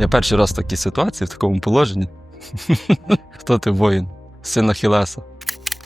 Я перший раз в такій ситуації, в такому положенні. Хто ти воїн? Син Ахілеса.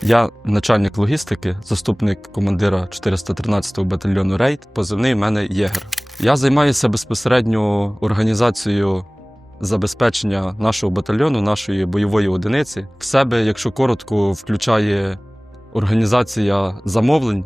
Я начальник логістики, заступник командира 413-го батальйону Рейд. Позивний в мене Єгер. Я займаюся безпосередньо організацією забезпечення нашого батальйону, нашої бойової одиниці. В себе, якщо коротко, включає організація замовлень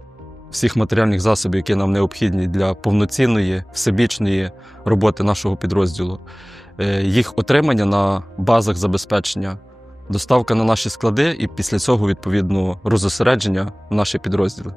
всіх матеріальних засобів, які нам необхідні для повноцінної всебічної роботи нашого підрозділу, Е, їх отримання на базах забезпечення, доставка на наші склади і після цього відповідно розосередження в наші підрозділи.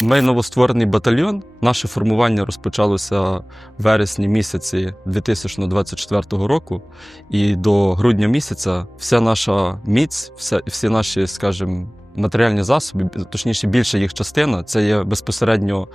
Ми новостворений батальйон. Наше формування розпочалося в вересні місяці 2024 року, і до грудня місяця вся наша міць, вся, всі наші, скажімо, матеріальні засоби, точніше, більша їх частина це є безпосередньо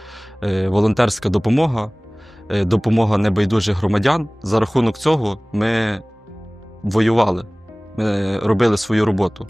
е, волонтерська допомога, е, допомога небайдужих громадян. За рахунок цього ми воювали, ми робили свою роботу.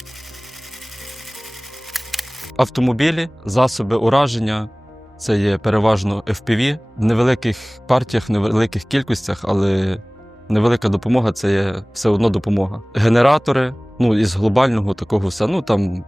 Автомобілі, засоби ураження. Це є переважно FPV в невеликих партіях, невеликих кількостях, але невелика допомога це є все одно допомога. Генератори, ну із глобального такого все. Ну там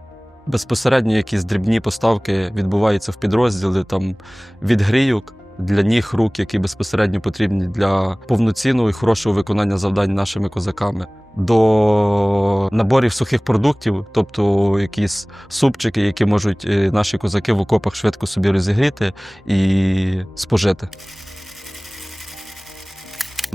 безпосередньо якісь дрібні поставки відбуваються в підрозділи, там від грійок для ніг, рук, які безпосередньо потрібні для повноцінного і хорошого виконання завдань нашими козаками. До наборів сухих продуктів, тобто якісь супчики, які можуть е, наші козаки в окопах швидко собі розігріти і спожити.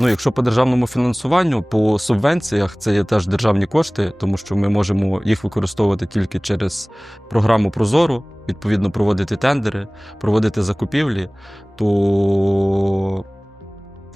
Ну, якщо по державному фінансуванню, по субвенціях це є теж державні кошти, тому що ми можемо їх використовувати тільки через програму Прозору, відповідно проводити тендери, проводити закупівлі, то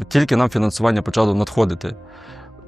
тільки нам фінансування почало надходити.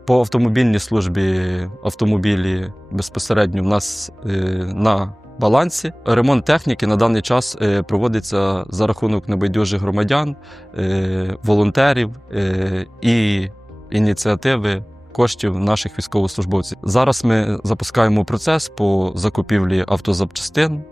По автомобільній службі автомобілі безпосередньо в нас е, на балансі. Ремонт техніки на даний час е, проводиться за рахунок небайдужих громадян, е, волонтерів е, і ініціативи коштів наших військовослужбовців. Зараз ми запускаємо процес по закупівлі автозапчастин,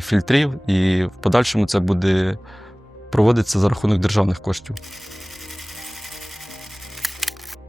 фільтрів, і в подальшому це буде проводитися за рахунок державних коштів.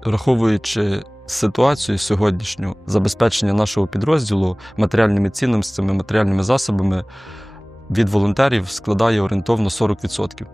Враховуючи ситуацію сьогоднішню забезпечення нашого підрозділу матеріальними цінностями, матеріальними засобами від волонтерів складає орієнтовно 40%.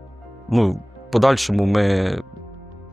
Ну, в подальшому ми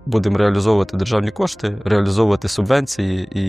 будемо реалізовувати державні кошти, реалізовувати субвенції, і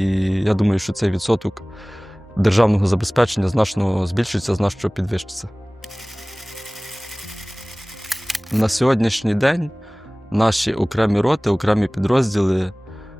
я думаю, що цей відсоток державного забезпечення значно збільшиться, значно підвищиться. На сьогоднішній день наші окремі роти, окремі підрозділи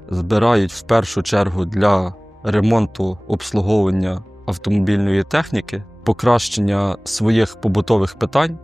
збирають в першу чергу для ремонту обслуговування автомобільної техніки, покращення своїх побутових питань,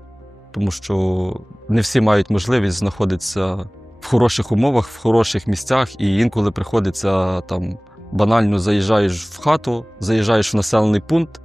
тому що не всі мають можливість знаходитися в хороших умовах, в хороших місцях, і інколи приходиться там банально заїжджаєш в хату, заїжджаєш в населений пункт.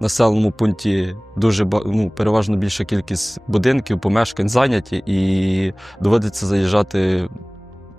Населеному пункті дуже ну, переважно більша кількість будинків, помешкань зайняті, і доводиться заїжджати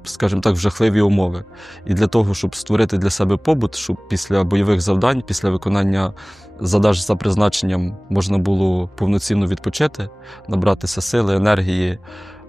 скажімо так, в жахливі умови. І для того, щоб створити для себе побут, щоб після бойових завдань, після виконання задач за призначенням можна було повноцінно відпочити, набратися сили, енергії,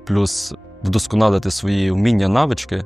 плюс вдосконалити свої вміння, навички,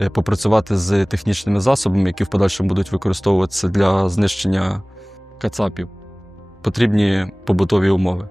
е, попрацювати з технічними засобами, які в подальшому будуть використовуватися для знищення кацапів. Потрібні побутові умови.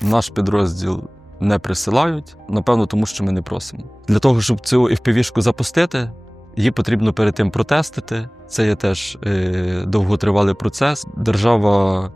Наш підрозділ не присилають, напевно, тому що ми не просимо. Для того, щоб цю FPV-шку запустити, її потрібно перед тим протестити. Це є теж е, довготривалий процес. Держава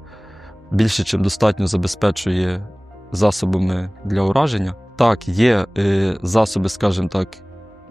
більше, ніж достатньо забезпечує засобами для ураження. Так, є е, засоби, скажімо так,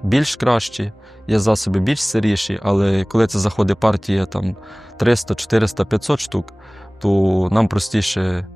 більш кращі, є засоби більш сиріші, але коли це заходить партія там 300, 400, 500 штук, то нам простіше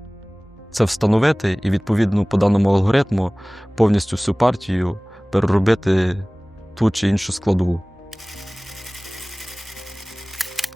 це встановити і, відповідно, по даному алгоритму повністю всю партію переробити ту чи іншу складову.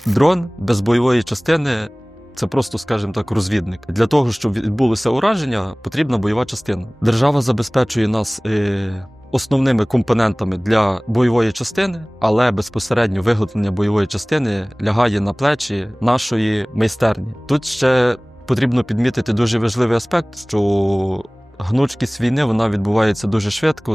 Дрон без бойової частини це просто, скажімо так, розвідник. Для того, щоб відбулося ураження, потрібна бойова частина. Держава забезпечує нас. Е- Основними компонентами для бойової частини, але безпосередньо виготовлення бойової частини лягає на плечі нашої майстерні. Тут ще потрібно підмітити дуже важливий аспект, що Гнучкість війни вона відбувається дуже швидко,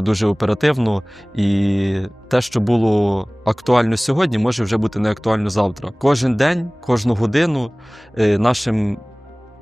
дуже оперативно, і те, що було актуально сьогодні, може вже бути не актуально завтра. Кожен день, кожну годину е, нашим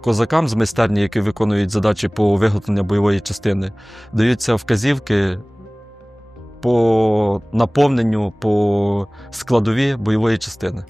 козакам з майстерні, які виконують задачі по виготовленню бойової частини, даються вказівки по наповненню, по складові бойової частини.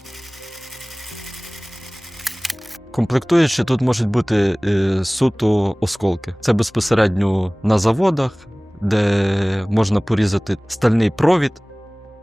Комплектуючі тут можуть бути е, суто осколки. Це безпосередньо на заводах, де можна порізати стальний провід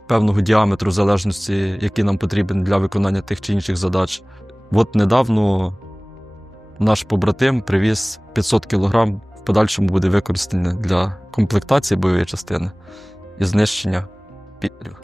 певного діаметру, в залежності, який нам потрібен для виконання тих чи інших задач. От недавно наш побратим привіз 500 кг, в подальшому буде використаний для комплектації бойової частини і знищення підлів.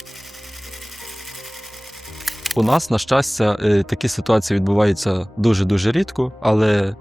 У нас, на щастя, е, такі ситуації відбуваються дуже-дуже рідко, але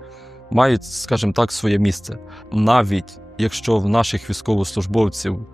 мають, скажімо так, своє місце. Навіть якщо в наших військовослужбовців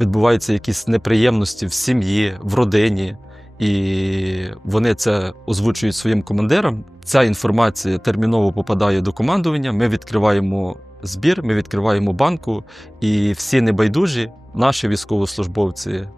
відбуваються якісь неприємності в сім'ї, в родині, і вони це озвучують своїм командирам, ця інформація терміново попадає до командування. Ми відкриваємо збір, ми відкриваємо банку, і всі небайдужі, наші військовослужбовці,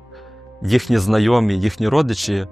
їхні знайомі, їхні родичі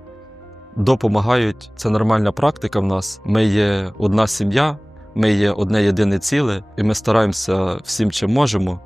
допомагають. Це нормальна практика в нас. Ми є одна сім'я, ми є одне єдине ціле, і ми стараємося всім, чим можемо,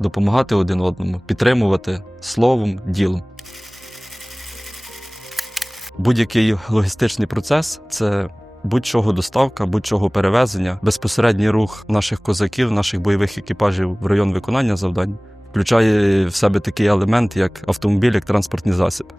допомагати один одному, підтримувати словом, ділом. Будь-який логістичний процес це будь-чого доставка, будь-чого перевезення, безпосередній рух наших козаків, наших бойових екіпажів в район виконання завдань включає в себе такий елемент, як автомобіль, як транспортний засіб.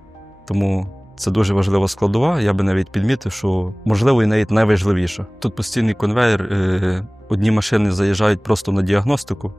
Тому це дуже важлива складова. Я би навіть підмітив, що можливо і навіть найважливіше. Тут постійний конвейер. е, Одні машини заїжджають просто на діагностику,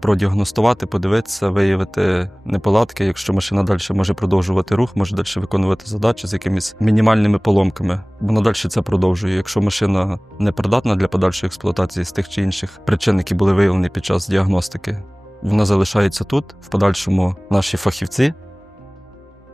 продіагностувати, подивитися, виявити неполадки. Якщо машина далі може продовжувати рух, може далі виконувати задачі з якимись мінімальними поломками. Вона далі це продовжує. Якщо машина не придатна для подальшої експлуатації з тих чи інших причин, які були виявлені під час діагностики, вона залишається тут. В подальшому наші фахівці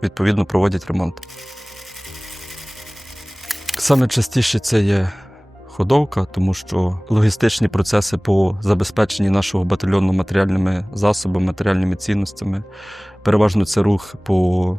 відповідно проводять ремонт. Саме частіше це є ходовка, тому що логістичні процеси по забезпеченні нашого батальйону матеріальними засобами, матеріальними цінностями, переважно це рух по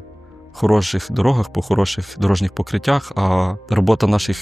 хороших дорогах, по хороших дорожніх покриттях, а робота наших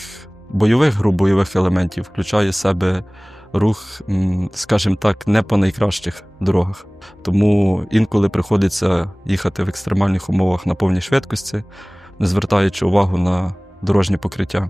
бойових груп, бойових елементів включає в себе рух, скажімо так, не по найкращих дорогах. Тому інколи приходиться їхати в екстремальних умовах на повній швидкості, не звертаючи увагу на дорожнє покриття.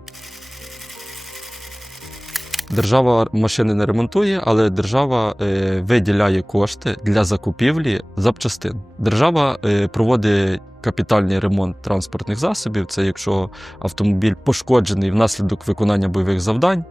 Держава машини не ремонтує, але держава е, виділяє кошти для закупівлі запчастин. Держава е, проводить капітальний ремонт транспортних засобів. Це якщо автомобіль пошкоджений внаслідок виконання бойових завдань.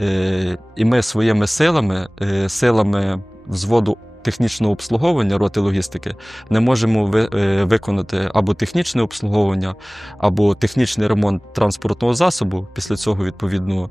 Е, і ми своїми силами, силами взводу технічного обслуговування роти логістики, не можемо ви, виконати або технічне обслуговування, або технічний ремонт транспортного засобу. Після цього, відповідно,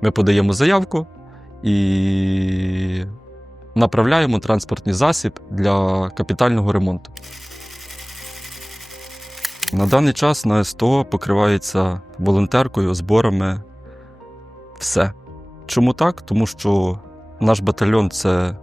ми подаємо заявку і направляємо транспортний засіб для капітального ремонту. На даний час на СТО покривається волонтеркою, зборами все. Чому так? Тому що наш батальйон це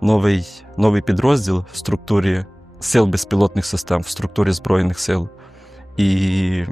новий, новий підрозділ в структурі сил безпілотних систем, в структурі Збройних сил. І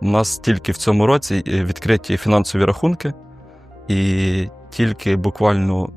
у нас тільки в цьому році відкриті фінансові рахунки, і тільки буквально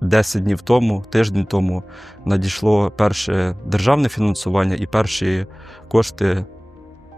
10 днів тому, тиждень тому, надійшло перше державне фінансування і перші кошти,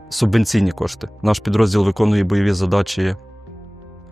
субвенційні кошти. Наш підрозділ виконує бойові задачі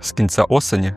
з кінця осені.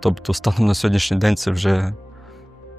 Тобто, станом на сьогоднішній день це вже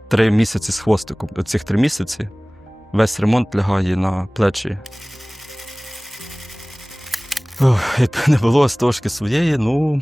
три місяці з хвостиком. Цих три місяці весь ремонт лягає на плечі. Ох, якби не було стошки своєї, ну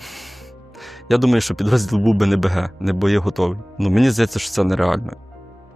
я думаю, що підрозділ був би не БГ, не боєготовий. Ну, мені здається, що це нереально.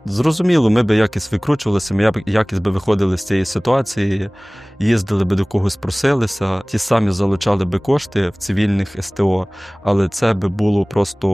Зрозуміло, ми би якось викручувалися, ми якось би виходили з цієї ситуації, їздили би до когось просилися, ті самі залучали би кошти в цивільних СТО, але це би було просто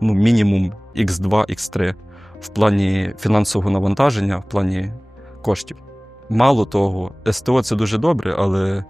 ну, мінімум X2, X3 в плані фінансового навантаження, в плані коштів. Мало того, СТО це дуже добре, але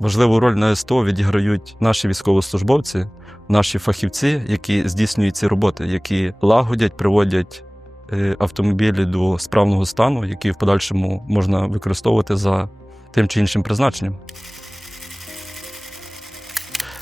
Важливу роль на СТО відіграють наші військовослужбовці, наші фахівці, які здійснюють ці роботи, які лагодять, приводять е, автомобілі до справного стану, які в подальшому можна використовувати за тим чи іншим призначенням.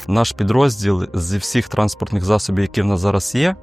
Наш підрозділ зі всіх транспортних засобів, які в нас зараз є,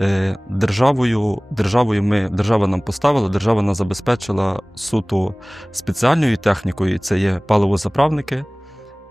е, державою, державою ми, держава нам поставила, держава нас забезпечила суто спеціальною технікою, це є паливозаправники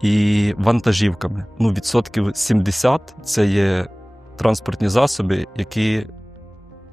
і вантажівками. Ну, відсотків 70 це є транспортні засоби, які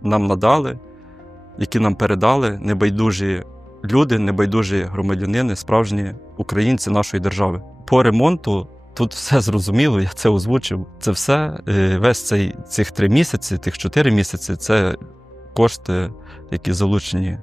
нам надали, які нам передали небайдужі люди, небайдужі громадянини, справжні українці нашої держави. По ремонту тут все зрозуміло, я це озвучив. Це все, е, весь цей цих три місяці, тих чотири місяці це кошти, які залучені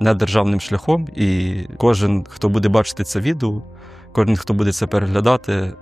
недержавним шляхом. І кожен, хто буде бачити це відео, кожен, хто буде це переглядати,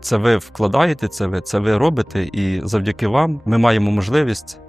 це ви вкладаєте, це ви, це ви робите, і завдяки вам ми маємо можливість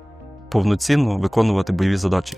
повноцінно виконувати бойові задачі.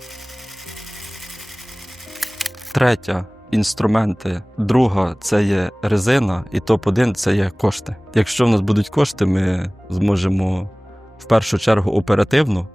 Третя інструменти. Друга це є резина, і топ-1 це є кошти. Якщо в нас будуть кошти, ми зможемо в першу чергу оперативно,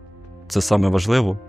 це саме важливо,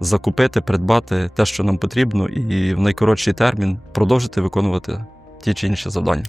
закупити, придбати те, що нам потрібно, і в найкоротший термін продовжити виконувати ті чи інші завдання.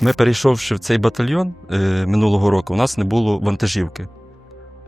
Ми, перейшовши в цей батальйон е, минулого року, у нас не було вантажівки.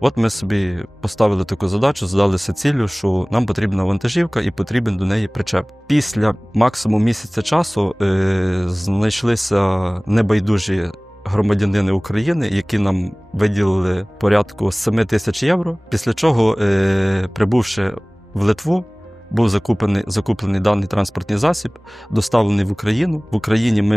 От ми собі поставили таку задачу, задалися ціллю, що нам потрібна вантажівка і потрібен до неї причеп. Після максимум місяця часу е, знайшлися небайдужі громадянини України, які нам виділили порядку 7 тисяч євро. Після чого, е, прибувши в Литву, був закуплений, закуплений даний транспортний засіб, доставлений в Україну. В Україні ми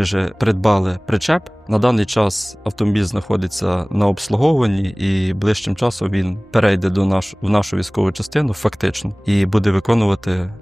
вже придбали причеп. На даний час автомобіль знаходиться на обслуговуванні, і ближчим часом він перейде до наш, в нашу військову частину, фактично, і буде виконувати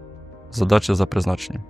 задачі за призначенням.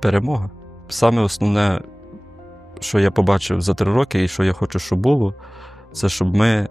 Перемога. Саме основне, що я побачив за три роки, і що я хочу, щоб було, це щоб ми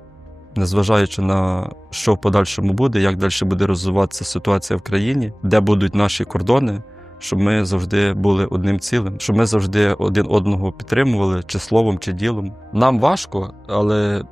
незважаючи на що в подальшому буде, як далі буде розвиватися ситуація в країні, де будуть наші кордони, щоб ми завжди були одним цілим, щоб ми завжди один одного підтримували, чи словом, чи ділом. Нам важко, але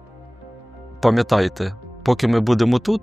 пам'ятайте, поки ми будемо тут,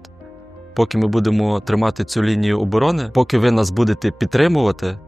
поки ми будемо тримати цю лінію оборони, поки ви нас будете підтримувати.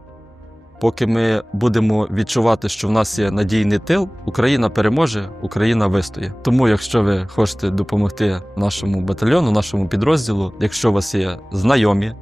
Поки ми будемо відчувати, що в нас є надійний тил, Україна переможе, Україна вистоє. Тому, якщо ви хочете допомогти нашому батальйону, нашому підрозділу, якщо у вас є знайомі,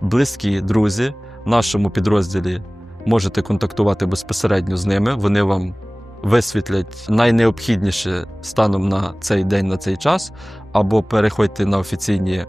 близькі друзі в нашому підрозділі, можете контактувати безпосередньо з ними. Вони вам висвітлять найнеобхідніше станом на цей день, на цей час, або переходьте на офіційні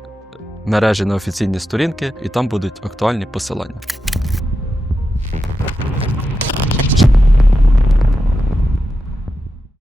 мережі, на офіційні сторінки, і там будуть актуальні посилання. Thank you.